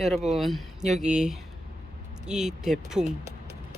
여러분 여기 이 대풍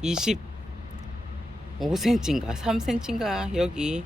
25cm인가 3cm인가 여기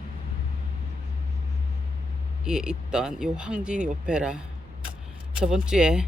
에 있던 요 황진이 오페라. 저번 주에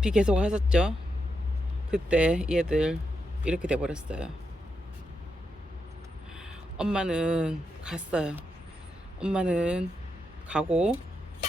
비 계속 왔었죠? 그때 얘들 이렇게 돼 버렸어요. 엄마는 갔어요. 엄마는 가고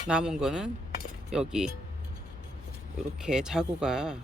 남은 거는 여기 이렇게 자구가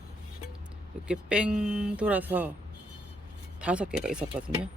이렇게 뺑 돌아서 다섯 개가 있었거든요.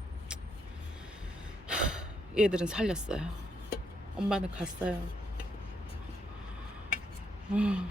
하, 얘들은 살렸어요. 엄마는 갔어요. 음,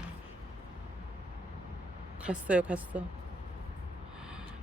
갔어요, 갔어.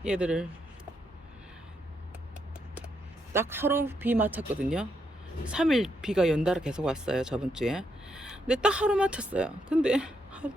얘들을 딱 하루 비 맞췄거든요. 3일 비가 연달아 계속 왔어요, 저번 주에. 근데 딱 하루 맞췄어요. 근데 하-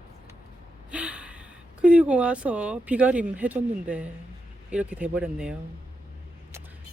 그리고 와서 비가림 해줬는데 이렇게 돼버렸네요.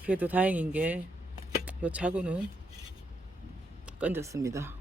그래도 다행인 게 요 자구는 건졌습니다.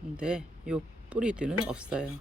근데 요 뿌리들은 없어요.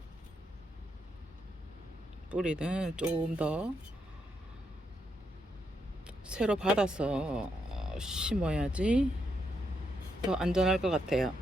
뿌리는 조금 더 새로 받아서 심어야지 더 안전할 것 같아요.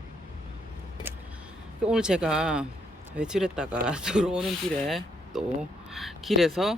오늘 제가 외출했다가 들어오는 길에 또 길에서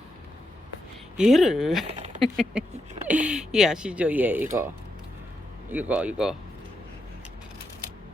얘를 얘 아시죠? 얘 이거 이거 이거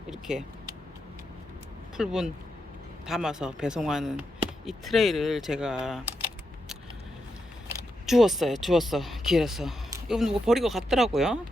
이렇게 풀분 담아서 배송하는 이 트레이를 제가 주웠어요. 주웠어 길에서 이거 누구 버리고 갔더라고요.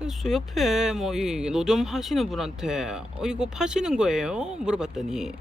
그래서 옆에 뭐 이 노점 하시는 분한테 어, 이거 파시는 거예요? 물어봤더니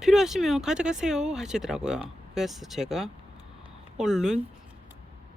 필요하시면 가져가세요 하시더라고요. 그래서 제가 얼른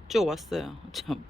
쭉 왔어요. 참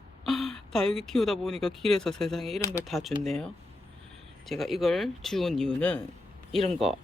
다육이 키우다 보니까 길에서 세상에 이런 걸 다 줬네요. 제가 이걸 주운 이유는 이런 거,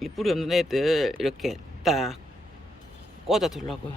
이 뿌리 없는 애들 이렇게 딱 꽂아 두려고요.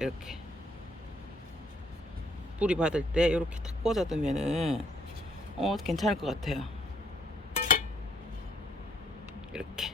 이렇게. 뿌리 받을 때 이렇게 탁 꽂아두면은 어 괜찮을 것 같아요. 이렇게.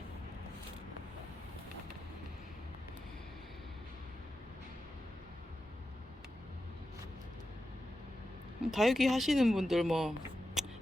다육이 하시는 분들 뭐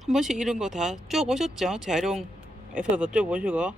한 번씩 이런 거다쪼 보셨죠? 재활용에서도 쪼 보시고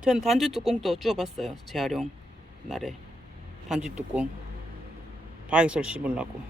전 단지 뚜껑도 쪼 봤어요. 재활용 날에 단지 뚜껑 바이솔 심으려고.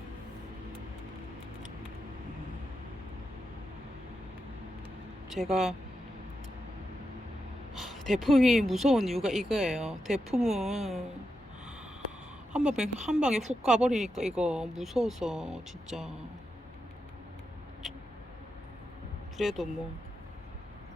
제가 하, 대품이 무서운 이유가 이거예요. 대품은 한 방에 한 방에 훅 가버리니까 이거 무서워서 진짜 그래도 뭐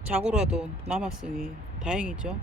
자고라도 남았으니 다행이죠.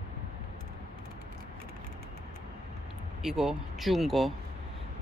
이거 주운 거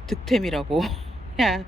득템이라고 야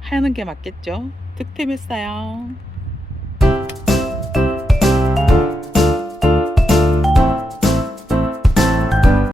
하는 게 맞겠죠? 득템했어요.